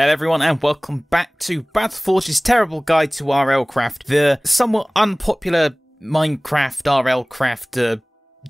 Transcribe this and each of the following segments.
Hello everyone and welcome back to Battleforge's terrible guide to RLcraft, the somewhat unpopular Minecraft RLcraft uh,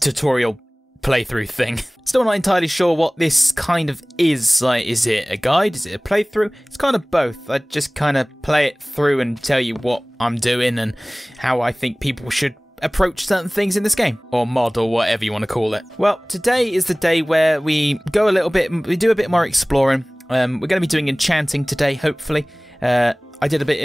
tutorial playthrough thing. Still not entirely sure what this kind of is. Like, is it a guide? Is it a playthrough? It's kind of both. I just kind of play it through and tell you what I'm doing and how I think people should approach certain things in this game, or mod, or whatever you want to call it. Well, today is the day where we go a little bit, we do a bit more exploring. Um, we're going to be doing enchanting today, hopefully. Uh, I did a bit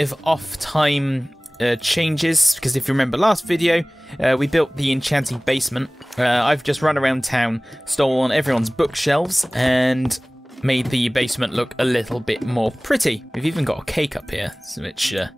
of off-time uh, changes, because if you remember last video, uh, we built the enchanting basement. Uh, I've just run around town, stolen everyone's bookshelves, and made the basement look a little bit more pretty. We've even got a cake up here, which uh,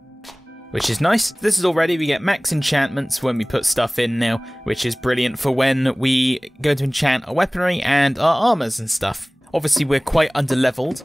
which is nice. This is already, we get max enchantments when we put stuff in now, which is brilliant for when we go to enchant our weaponry and our armors and stuff. Obviously, we're quite under-leveled,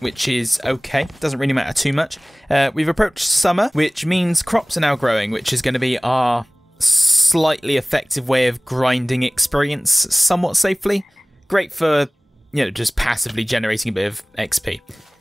which is okay. Doesn't really matter too much. Uh, we've approached summer, which means crops are now growing, which is going to be our slightly effective way of grinding experience somewhat safely. Great for, you know, just passively generating a bit of XP.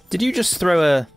Did you just throw a...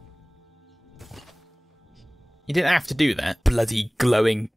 You didn't have to do that. Bloody glowing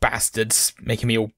bastards making me all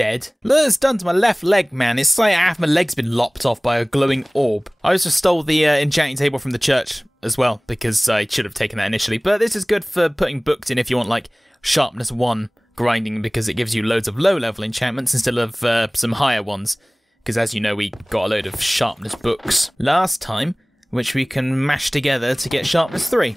dead. Look, it's done to my left leg, man. It's like half my leg's been lopped off by a glowing orb. I also stole the uh, enchanting table from the church as well, because I should have taken that initially. But this is good for putting books in if you want, like, sharpness 1 grinding, because it gives you loads of low-level enchantments instead of uh, some higher ones. Because as you know, we got a load of sharpness books last time, which we can mash together to get sharpness 3,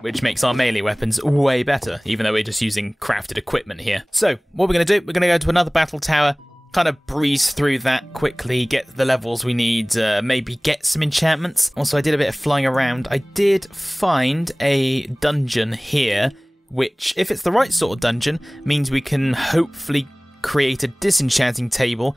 which makes our melee weapons way better, even though we're just using crafted equipment here. So, what we're going to do, we're going to go to another battle tower, kind of breeze through that quickly, get the levels we need, uh, maybe get some enchantments. Also, I did a bit of flying around. I did find a dungeon here, which, if it's the right sort of dungeon, means we can hopefully create a disenchanting table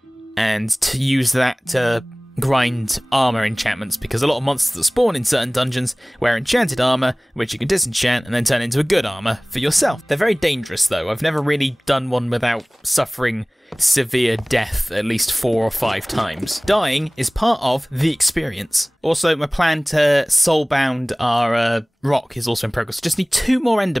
and to use that to grind armor enchantments because a lot of monsters that spawn in certain dungeons wear enchanted armor, which you can disenchant and then turn into a good armor for yourself. They're very dangerous though. I've never really done one without suffering severe death at least four or five times. Dying is part of the experience. Also, my plan to soulbound our uh, rock is also in progress. Just need two more ender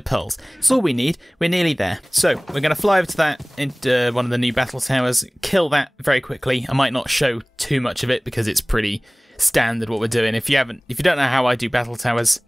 pearls. That's all we need. We're nearly there. So we're going to fly over to that in uh, one of the new battle towers, kill that very quickly. I might not show too much of it because it's pretty standard what we're doing. If you haven't, if you don't know how I do battle towers,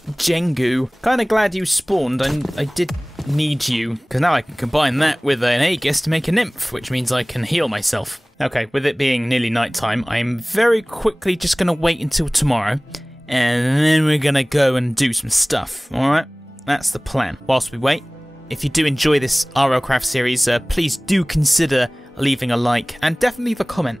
Jengu. Kind of glad you spawned. I, I did need you, because now I can combine that with an Aegis to make a Nymph, which means I can heal myself. Okay, with it being nearly night time, I'm very quickly just going to wait until tomorrow, and then we're going to go and do some stuff, alright? That's the plan. Whilst we wait, if you do enjoy this RLcraft series, uh, please do consider leaving a like, and definitely leave a comment.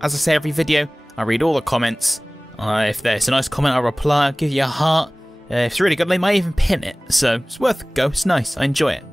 As I say every video, I read all the comments. Uh, if there's a nice comment, I'll reply, I'll give you a heart, uh, it's really good, they might even pin it, so it's worth a go. It's nice. I enjoy it.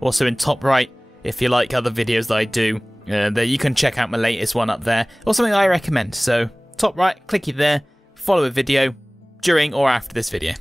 Also in top right, if you like other videos that I do, uh, there you can check out my latest one up there, or something I recommend. So top right, click it there, follow a video during or after this video.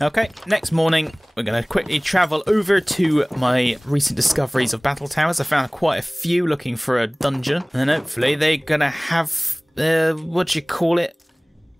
Okay, next morning, we're going to quickly travel over to my recent discoveries of battle towers. I found quite a few looking for a dungeon, and hopefully they're going to have, uh, what do you call it?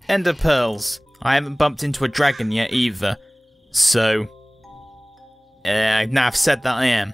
Ender pearls. I haven't bumped into a dragon yet either. So, uh, now I've said that I am.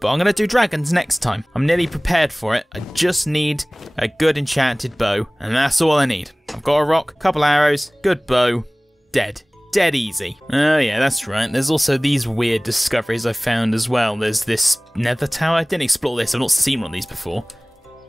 But I'm going to do dragons next time. I'm nearly prepared for it. I just need a good enchanted bow, and that's all I need. I've got a rock, couple arrows, good bow, dead. Dead easy. Oh yeah, that's right. There's also these weird discoveries I found as well. There's this nether tower. I didn't explore this. I've not seen one of these before.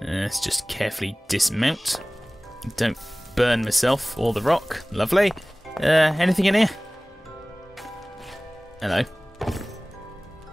Uh, let's just carefully dismount. Don't burn myself or the rock. Lovely. Uh, anything in here? Hello.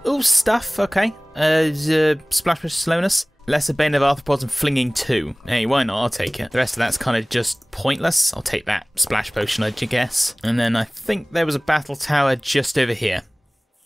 Oh, stuff. Okay. Uh, uh splash with slowness. Lesser bane of arthropods and flinging two. Hey, why not? I'll take it. The rest of that's kind of just pointless. I'll take that splash potion, I guess. And then I think there was a battle tower just over here.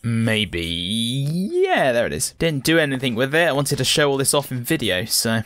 Maybe. Yeah, there it is. Didn't do anything with it. I wanted to show all this off in video, so.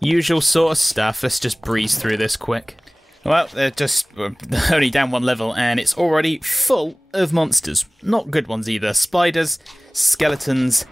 Usual sort of stuff. Let's just breeze through this quick. Well, they're just uh, only down one level, and it's already full of monsters. Not good ones either. Spiders, skeletons,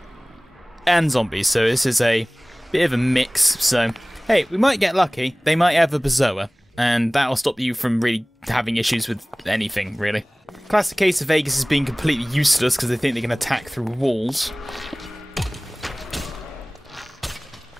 and zombies. So this is a bit of a mix. So, hey, we might get lucky. They might have a Berzoa, and that'll stop you from really having issues with anything, really. Classic case of Aegises being completely useless because they think they can attack through walls.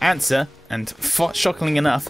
Answer, and shockingly enough,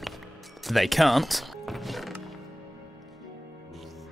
they can't.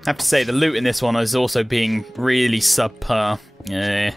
I have to say, the loot in this one is also being really subpar. Eh,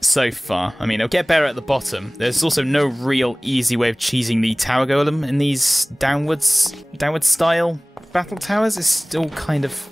so far. I mean, it'll get better at the bottom. There's also no real easy way of cheesing the tower golem in these downwards, downward style battle towers. It's still kind of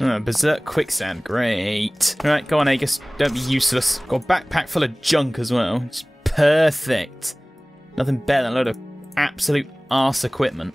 Oh, Berserk Quicksand, great. Alright, go on, Aegis. Don't be useless. Got a backpack full of junk as well. It's perfect. Nothing better than a load of absolute arse equipment.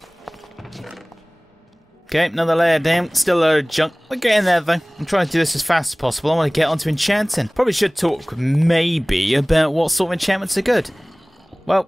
Okay, another layer down. Still a load of junk. We're getting there, though. I'm trying to do this as fast as possible. I want to get onto enchanting. Probably should talk, maybe, about what sort of enchantments are good. Well,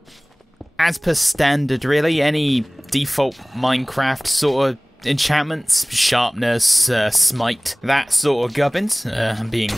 as per standard, really, any default Minecraft sort of enchantments, sharpness, uh, smite, that sort of gubbins. Uh, I'm being...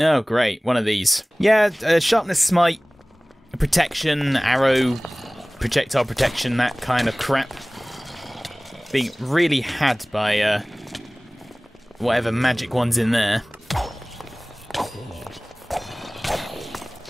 Oh, great, one of these. Yeah, uh, sharpness, smite, protection, arrow, projectile protection, that kind of crap. Being really had by uh, whatever magic one's in there.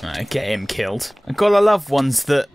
Right, get him killed. I gotta love ones that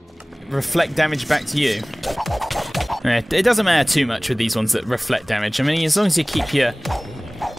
reflect damage back to you. It doesn't matter too much with these ones that reflect damage. I mean, as long as you keep your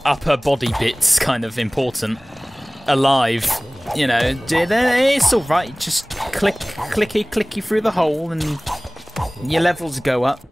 upper body bits kind of important alive, you know, it's all right. Just click, clicky, clicky through the hole, and your levels go up.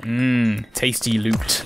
Mmm, tasty loot.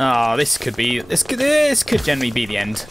Ah, oh, this could be this could this could generally be the end.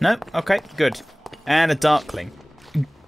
No, okay, good. And a darkling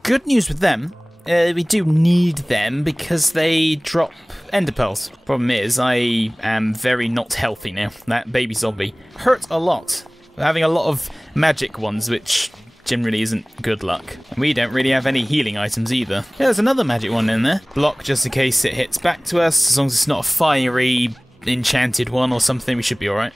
good news with them, uh, we do need them because they drop ender pearls. Problem is, I am very not healthy now. That baby zombie hurt a lot. Having a lot of magic ones, which generally isn't good luck. We don't really have any healing items either. Yeah, there's another magic one in there. Block just in case it hits back to us. As long as it's not a fiery, enchanted one or something, we should be alright.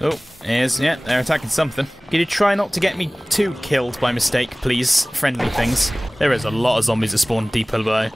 Oh, is, yeah, they're attacking something. Can you try not to get me too killed by mistake, please, friendly things? There is a lot of zombies that spawn deeper below.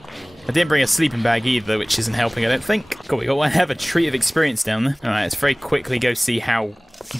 I didn't bring a sleeping bag either, which isn't helping, I don't think. Cool, we got one have a treat of experience down there. Alright, let's very quickly go see how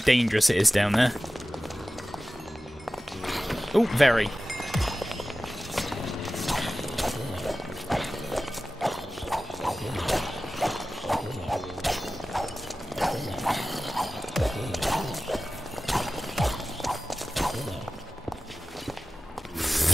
dangerous it is down there. Oh, very.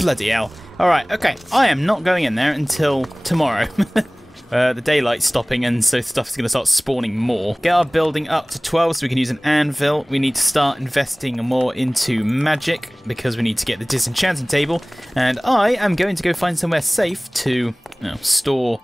Bloody hell. Alright, okay. I am not going in there until tomorrow. uh, the daylight's stopping and so stuff's going to start spawning more. Get our building up to 12 so we can use an anvil. We need to start investing more into magic because we need to get the disenchanting table. And I am going to go find somewhere safe to store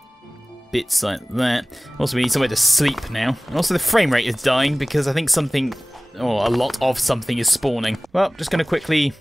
bits like that. Also, we need somewhere to sleep now. Also, the frame rate is dying because I think something, or a lot of something is spawning. Well, just going to quickly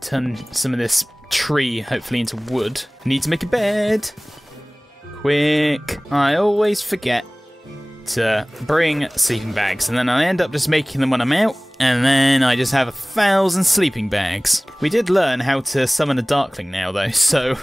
turn some of this tree, hopefully, into wood. Need to make a bed. Quick. I always forget to bring sleeping bags, and then I end up just making them when I'm out, and then I just have a thousand sleeping bags. We did learn how to summon a Darkling now, though, so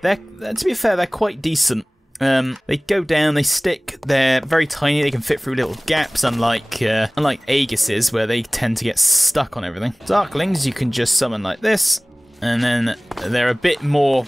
they're, to be fair, they're quite decent. Um, they go down, they stick, they're very tiny, they can fit through little gaps, unlike uh, unlike Aegises, where they tend to get stuck on everything. Darklings you can just summon like this, and then they're a bit more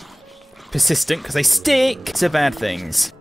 persistent because they stick to bad things.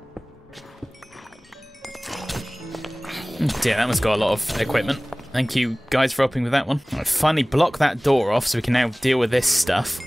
Hmm, dear, that one's got a lot of equipment. Thank you guys for helping with that one. I finally block that door off so we can now deal with this stuff.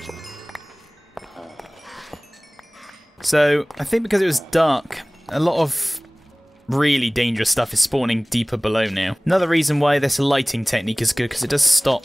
So, I think because it was dark, a lot of really dangerous stuff is spawning deeper below now. Another reason why this lighting technique is good, because it does stop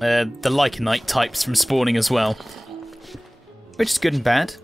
uh, the Lycanite types from spawning as well. Which is good and bad.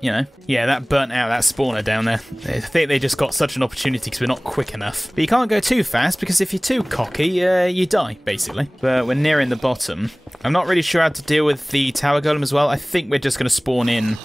You know, yeah, that burnt out that spawner down there. I think they just got such an opportunity because we're not quick enough. But you can't go too fast because if you're too cocky, uh, you die, basically. But we're nearing the bottom. I'm not really sure how to deal with the tower golem as well. I think we're just going to spawn in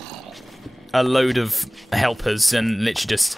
a load of helpers and literally just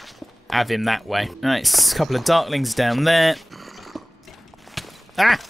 have him that way. Nice, a couple of darklings down there. Ah!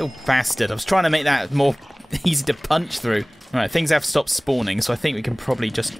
Little bastard. I was trying to make that more easy to punch through. Alright, things have stopped spawning, so I think we can probably just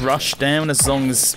rush down as long as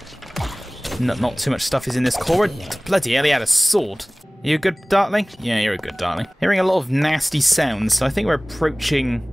not, not too much stuff is in this core. Bloody hell, he had a sword. You a good darkling? Yeah, you're a good darkling. Hearing a lot of nasty sounds, so I think we're approaching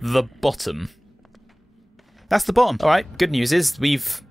the bottom. That's the bottom. All right, good news is we've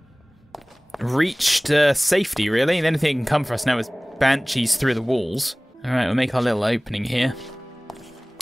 reached uh, safety, really. The only thing that can come for us now is banshees through the walls. All right, we'll make our little opening here.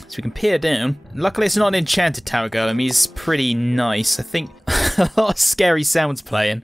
So we can peer down. Luckily, it's not an enchanted tower golem. He's pretty nice. I think a lot of scary sounds playing.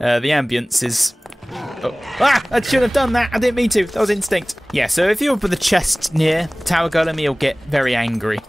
Uh, the ambience is... Oh. Ah! I should have done that. I didn't mean to. That was instinct. Yeah, so if you put the chest near Tower Golem, he'll get very angry.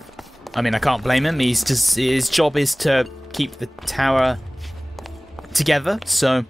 I mean, I can't blame him. He's just his job is to keep the tower together. So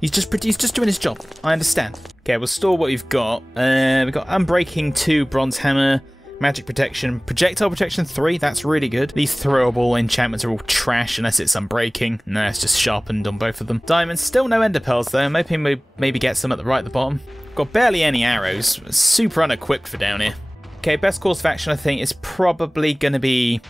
he's just pretty. he's just doing his job. I understand. Okay, we'll store what we've got. Uh, we've got Unbreaking 2, Bronze Hammer, Magic Protection, Projectile Protection 3, that's really good. These throwable enchantments are all trash unless it's Unbreaking. No, it's just sharpened on both of them. Diamonds, still no Ender Pearls though. I'm hoping we maybe get some at the right at the bottom. Got barely any arrows. Super unequipped for down here. Okay, best course of action I think is probably going to be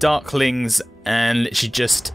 Darklings and literally just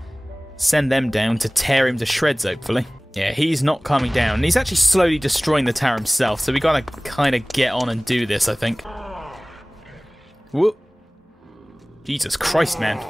send them down to tear him to shreds, hopefully. Yeah, he's not coming down. He's actually slowly destroying the tower himself, so we gotta kind of get on and do this, I think. Whoop. Jesus Christ, man.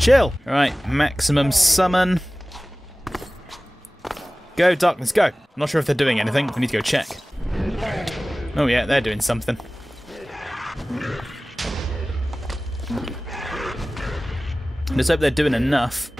Chill. All right, maximum summon. Go, darkness, go. I'm not sure if they're doing anything. We need to go check. Oh, yeah, they're doing something. Let's hope they're doing enough.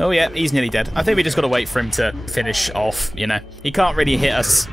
Oh yeah, he's nearly dead. I think we just got to wait for him to finish off, you know. He can't really hit us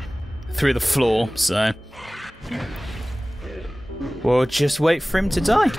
through the floor, so... We'll just wait for him to die.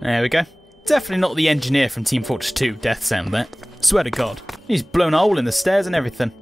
There we go. Definitely not the engineer from Team Fortress 2 death sound there. Swear to God. He's blown a hole in the stairs and everything.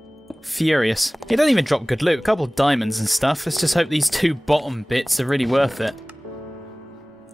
Furious. He don't even drop good loot. A couple of diamonds and stuff. Let's just hope these two bottom bits are really worth it.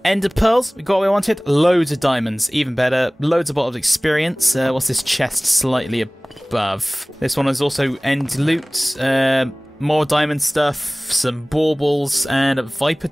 Ender pearls, we got what we wanted. Loads of diamonds, even better. Loads of bottles of experience. Uh, what's this chest slightly above? This one is also end loot. Uh, more diamond stuff, some baubles, and a viper.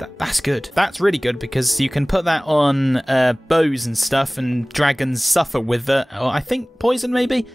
That, that's good. That's really good because you can put that on uh, bows and stuff, and dragons suffer with it. Oh, I think poison maybe.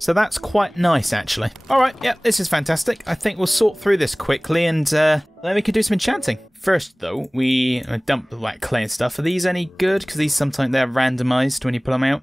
So that's quite nice, actually. All right, yeah, this is fantastic. I think we'll sort through this quickly, and uh, then we can do some enchanting. First, though, we dump the black clay and stuff. Are these any good? Because these sometimes they're randomized when you pull them out.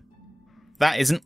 That isn't.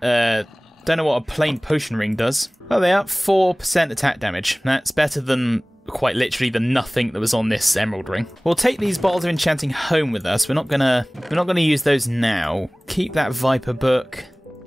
Uh, don't know what a plain potion ring does. Oh, they are 4% attack damage. That's better than quite literally the nothing that was on this emerald ring. We'll take these bottles of enchanting home with us. We're not gonna we're not gonna use those now. Keep that viper book.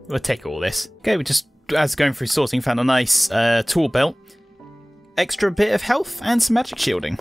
We'll take all this. Okay, we just as going through sorting found a nice uh, tool belt. Extra bit of health and some magic shielding.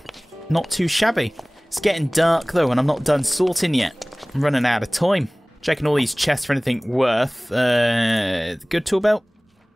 Not too shabby. It's getting dark though, and I'm not done sorting yet. I'm running out of time. Checking all these chests for anything worth. Uh, good tool belt?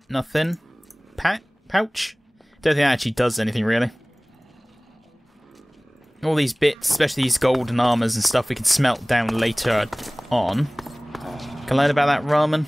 Nothing. Pat pouch? Don't think that actually does anything really. All these bits, especially these golden armors and stuff, we can smelt down later on. Can I learn about that ramen?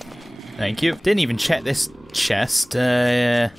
Thank you. Didn't even check this chest. Uh,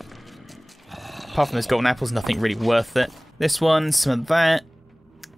apart from those golden apples, nothing really worth it. This one, some of that.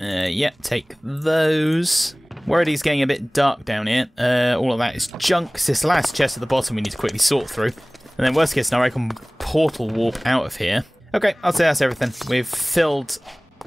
Uh, yeah, take those. Worried he's getting a bit dark down here. Uh, all of that is junk. This last chest at the bottom we need to quickly sort through. And then worst case scenario, I can portal warp out of here. Okay, I'll say that's everything. We've filled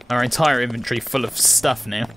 our entire inventory full of stuff now.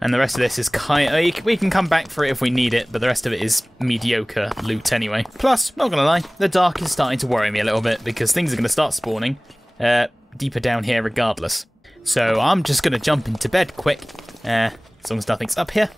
And the rest of this is kind of, we can come back for it if we need it, but the rest of it is mediocre loot anyway. Plus, not gonna lie, the dark is starting to worry me a little bit because things are gonna start spawning uh, deeper down here regardless. So I'm just gonna jump into bed quick, uh, as long as nothing's up here.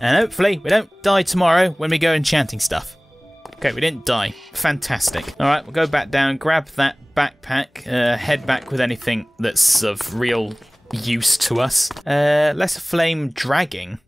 And hopefully we don't die tomorrow when we go enchanting stuff. Okay, we didn't die. Fantastic. All right, we'll go back down, grab that backpack, uh, head back with anything that's of real use to us. Uh, lesser flame dragging.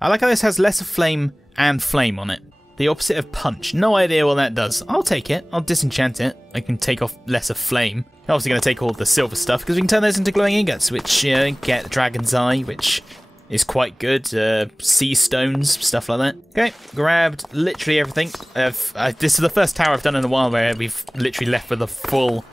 I like how this has lesser flame and flame on it. The opposite of punch. No idea what that does. I'll take it. I'll disenchant it. I can take off lesser flame. Obviously going to take all the silver stuff because we can turn those into glowing ingots, which uh, get Dragon's Eye, which is quite good. Uh, sea stones, stuff like that. Okay, grabbed literally everything. This is the first tower I've done in a while where we've literally left with a full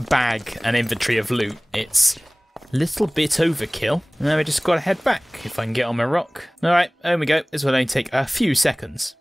bag and inventory of loot. It's a Little bit overkill. Now we just gotta head back if I can get on my rock. Alright, home we go. This will only take a few seconds.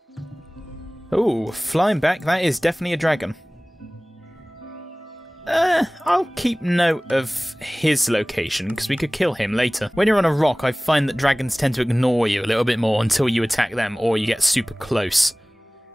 Oh, flying back, that is definitely a dragon. Uh, I'll keep note of his location because we could kill him later. When you're on a rock, I find that dragons tend to ignore you a little bit more until you attack them or you get super close.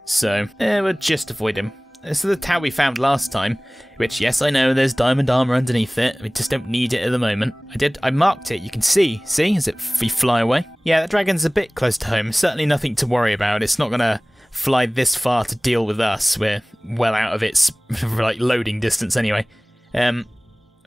So, eh, we'll just avoid him. This is the tower we found last time, which, yes, I know there's diamond armor underneath it. We just don't need it at the moment. I did, I marked it. You can see, see, as it we fly away. Yeah, that dragon's a bit close to home. Certainly nothing to worry about. It's not gonna fly this far to deal with us. We're well out of its like loading distance anyway. Um,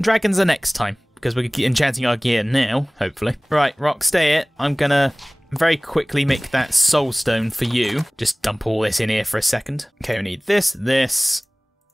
dragons are next time because we're enchanting our gear now, hopefully. Right, Rock, stay it. I'm gonna very quickly make that soul stone for you. Just dump all this in here for a second. Okay, we need this, this,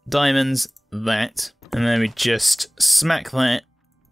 diamonds, that, and then we just smack that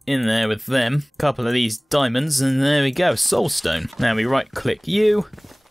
in there with them. Couple of these diamonds, and there we go, soul stone. Now we right click you,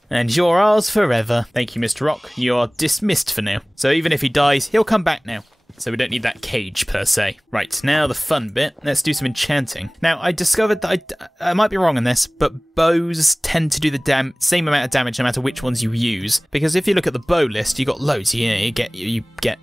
and you're ours forever. Thank you, Mr. Rock. You are dismissed for now. So even if he dies, he'll come back now. So we don't need that cage per se. Right, now the fun bit. Let's do some enchanting. Now, I discovered that I, I might be wrong on this, but bows tend to do the same amount of damage no matter which ones you use. Because if you look at the bow list, you got loads. You, know, you get you get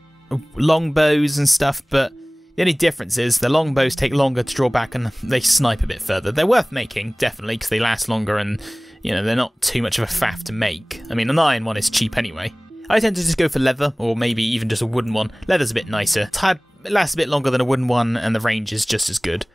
long bows and stuff, but the only difference is the long bows take longer to draw back and they snipe a bit further. They're worth making, definitely, because they last longer and you know, they're not too much of a faff to make. I mean, an iron one is cheap anyway. I tend to just go for leather, or maybe even just a wooden one. Leather's a bit nicer. it lasts a bit longer than a wooden one, and the range is just as good.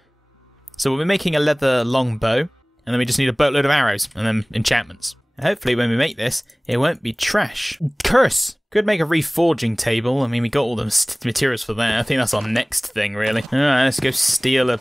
So we're making a leather longbow, and then we just need a boatload of arrows, and then enchantments. Hopefully when we make this, it won't be trash. Curse! Could make a reforging table. I mean, we got all the materials for that. I think that's our next thing, really. Alright, let's go steal a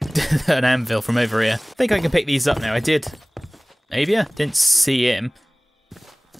an anvil from over here. I think I can pick these up now. I did Avia? Didn't see him.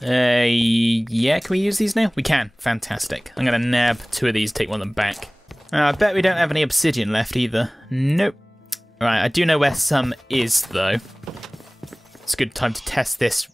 Uh, yeah, can we use these now? We can. Fantastic. I'm going to nab two of these, take one of them back. Uh, I bet we don't have any obsidian left either. Nope. Right, I do know where some is, though. It's a good time to test this.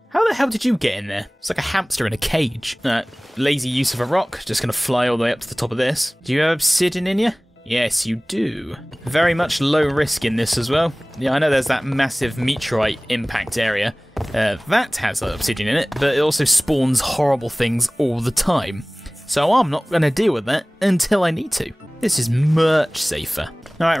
How the hell did you get in there? It's like a hamster in a cage. Uh, lazy use of a rock. Just going to fly all the way up to the top of this. Do you have obsidian in you? Yes, you do. Very much low risk in this as well. Yeah, I know there's that massive meteorite impact area. Uh, that has obsidian in it, but it also spawns horrible things all the time. So I'm not going to deal with that until I need to. This is much safer. Alright,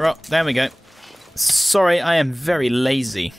Rock, there we go. Sorry, I am very lazy.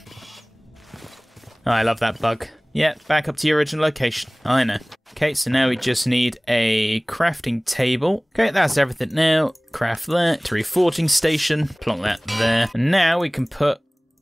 Oh, I love that bug. Yeah, back up to your original location. I know. Okay, so now we just need a crafting table. Okay, that's everything now. Craft that. To reforging station. Plonk that there. And now we can put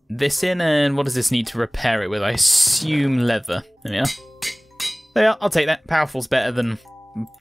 this in, and what does this need to repair it with? I assume leather. There we are. There we are. I'll take that. Powerful's better than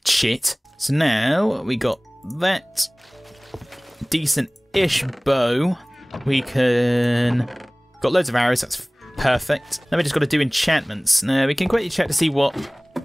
shit. So now we got that decent-ish bow. We can... Got loads of arrows. That's perfect. Now we just got to do enchantments. Now we can quickly check to see what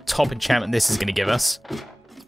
top enchantment this is going to give us.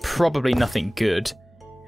Probably nothing good.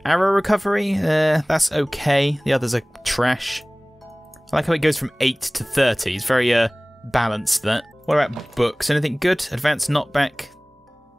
Arrow recovery, uh, that's okay. The others are trash. I like how it goes from 8 to 30. It's very uh, balanced, that. What about books? Anything good? Advanced knockback?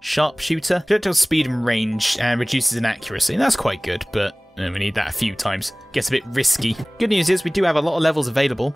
Sharpshooter? Projectile speed and range and reduces inaccuracy. That's quite good, but uh, we need that a few times. Gets a bit risky. Good news is we do have a lot of levels available.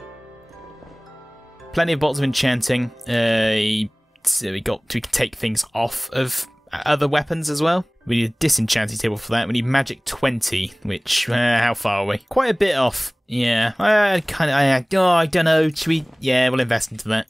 Plenty of bottles of enchanting. Uh, so we got to take things off of other weapons as well. We need a disenchanting table for that. We need magic 20, which, uh, how far are we? Quite a bit off. Yeah, I kind of, I, oh, I don't know. Should we? Yeah, we'll invest into that.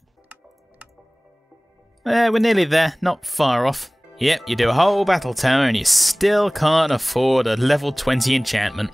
Uh, we're nearly there, not far off. Yep, you do a whole battle tower and you still can't afford a level 20 enchantment.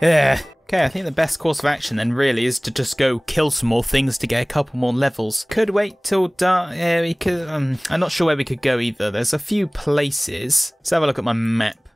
Yeah, Okay, I think the best course of action then really is to just go kill some more things to get a couple more levels. Could wait till dark. Yeah, we could. Um, I'm not sure where we could go either. There's a few places. Let's have a look at my map.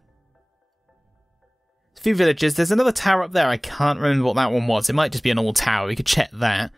A few villages. There's another tower up there. I can't remember what that one was. It might just be an old tower. We could check that.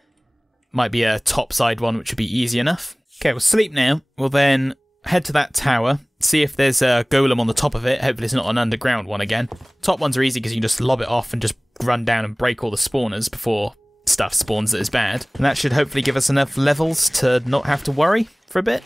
Might be a topside one, which would be easy enough. Okay, we'll sleep now. We'll then head to that tower, see if there's a golem on the top of it. Hopefully it's not an underground one again. Top ones are easy because you can just lob it off and just run down and break all the spawners before stuff spawns that is bad. And that should hopefully give us enough levels to not have to worry for a bit.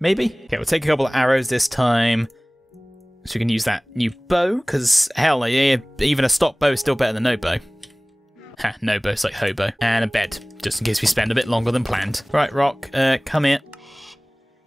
Maybe? Okay, we'll take a couple of arrows this time. So we can use that new bow, because hell, even a stock bow is still better than no bow. Ha, no bow's like hobo. And a bed, just in case we spend a bit longer than planned. Right, Rock, uh, come here.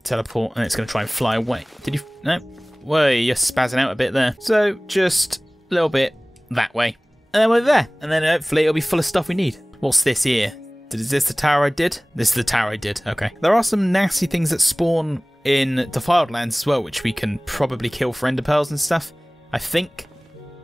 Teleport, and it's going to try and fly away. Did you... No. Whoa, you're spazzing out a bit there. So, just a little bit that way. And then we're there. And then hopefully it'll be full of stuff we need. What's this here? Is this the tower I did? This is the tower I did. Okay. There are some nasty things that spawn in Defiled Lands as well, which we can probably kill for ender pearls and stuff. I think.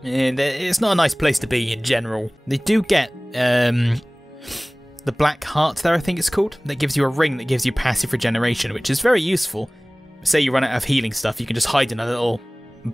And it's not a nice place to be in general. They do get um, the Black Heart there, I think it's called. That gives you a ring that gives you passive regeneration, which is very useful. Say you run out of healing stuff, you can just hide in a little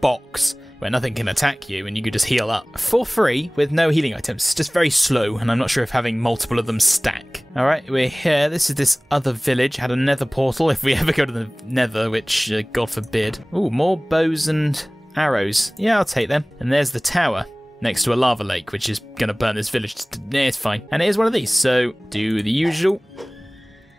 box where nothing can attack you and you can just heal up. For free, with no healing items. It's just very slow, and I'm not sure if having multiple of them stack. Alright, we're here. This is this other village. Had a nether portal if we ever go to the nether, which, uh, God forbid. Ooh, more bows and arrows. Yeah, I'll take them. And there's the tower next to a lava lake, which is going to burn this village. It's fine. And it is one of these, so do the usual.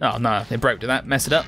Oh, no, it broke. Did that mess it up?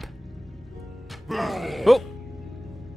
Oh!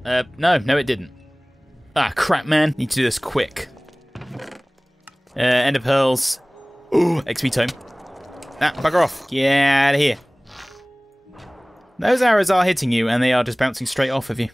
Uh, no, no it didn't. Ah, crap, man. Need to do this quick. Uh, ender pearls. Ooh, XP tome. Ah, bugger off. Get out of here. Those arrows are hitting you, and they are just bouncing straight off of you.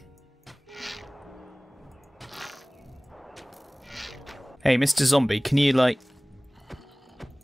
Hey, Mr. Zombie, can you, like...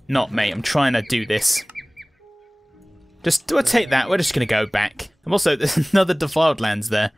Not, mate, I'm trying to do this. Just do I take that? We're just going to go back. I'm also, there's another Defiled Lands there.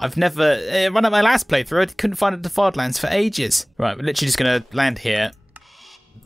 I've never, uh, run up my last playthrough, I couldn't find a Defiled Lands for ages. Right, we're literally just going to land here,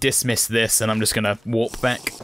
dismiss this, and I'm just going to warp back.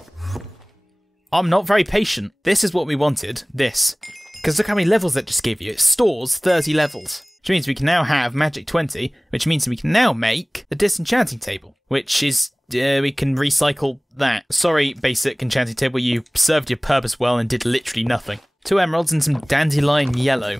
I'm not very patient. This is what we wanted, this. Because look how many levels that just gave you. It stores 30 levels. Which means we can now have Magic 20, which means we can now make the Disenchanting Table, which is uh, we can recycle that. Sorry, basic enchanting table, you served your purpose well and did literally nothing. Two emeralds and some dandelion yellow.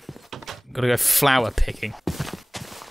Gotta go flower picking.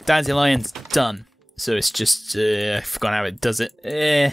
Dandelion's done. So it's just, uh, I forgot how it does it. Eh.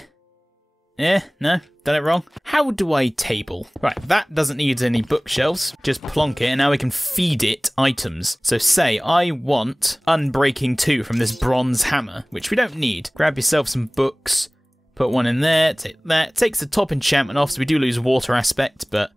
Eh, no, done it wrong. How do I table? Right, that doesn't need any bookshelves. Just plonk it, and now we can feed it items. So say I want Unbreaking 2 from this bronze hammer, which we don't need. Grab yourself some books, put one in there, take that. Takes the top enchantment off, so we do lose water aspect, but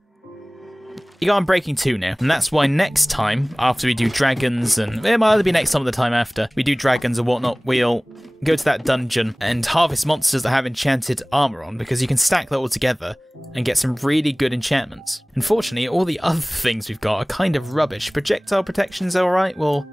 you got Unbreaking 2 now. And that's why next time, after we do dragons, and it might either be next time or the time after, we do dragons and whatnot, we'll go to that dungeon and harvest monsters that have enchanted armor on, because you can stack that all together and get some really good enchantments. Unfortunately, all the other things we've got are kind of rubbish. Projectile protection's alright, we'll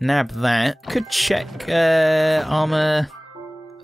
nab that. Could check uh, armor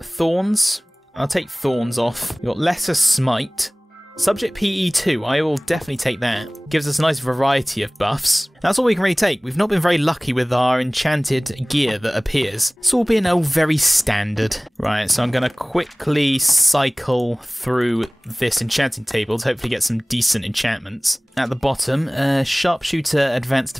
thorns. I'll take thorns off. We've got lesser smite, Subject PE2, I will definitely take that. Gives us a nice variety of buffs. That's all we can really take. We've not been very lucky with our enchanted gear that appears. It's all been all very standard. Right, so I'm going to quickly cycle through this enchanting table to hopefully get some decent enchantments. At the bottom, uh, Sharpshooter Advanced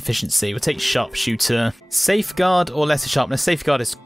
Efficiency. We'll take Sharpshooter. Safeguard or Lesser Sharpness. Safeguard is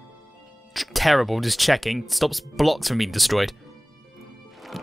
terrible, just checking. Stops blocks from being destroyed.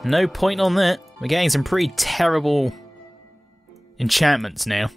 No point on that. We're getting some pretty terrible enchantments now.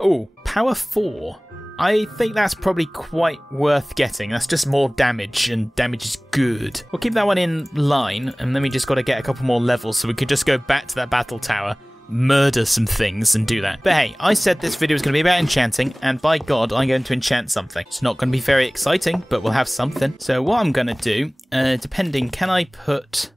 Oh, power 4. I think that's probably quite worth getting. That's just more damage, and damage is good. We'll keep that one in line, and then we just got to get a couple more levels, so we could just go back to that battle tower, murder some things, and do that. But hey, I said this video was going to be about enchanting, and by God, I'm going to enchant something. It's not going to be very exciting, but we'll have something. So what I'm going to do, uh, depending, can I put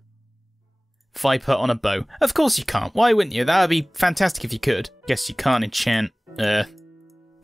Viper on a bow. Of course you can't. Why wouldn't you? That would be fantastic if you could. Guess you can't enchant uh,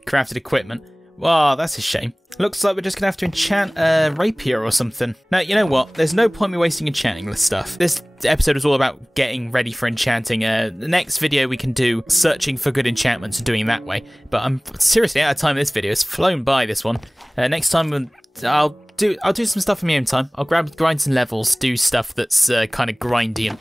crafted equipment. Wow, that's a shame. Looks like we're just to have to enchant a rapier or something. Now, you know what? There's no point me wasting enchanting this stuff. This episode is all about getting ready for enchanting. Uh, the next video we can do searching for good enchantments and doing that way. But I'm seriously out of time this video. It's flown by, this one. Uh, next time I'll do I'll do some stuff in my own time. I'll grab grind some levels, do stuff that's uh, kind of grindy and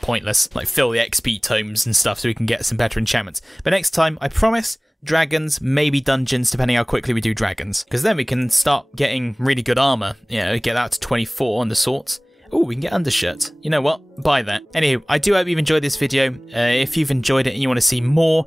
pointless, like fill the XP tomes and stuff, so we can get some better enchantments. But next time, I promise, dragons, maybe dungeons, depending how quickly we do dragons, because then we can start getting really good armor. You know, get that to 24 on the sorts. Oh, we can get undershirt. You know what? Buy that. Anywho, I do hope you've enjoyed this video. Uh, if you've enjoyed it and you want to see more,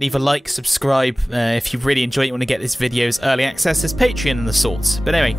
leave a like, subscribe. Uh, if you really enjoyed, it, you want to get this videos early access, there's Patreon and the sorts. But anyway,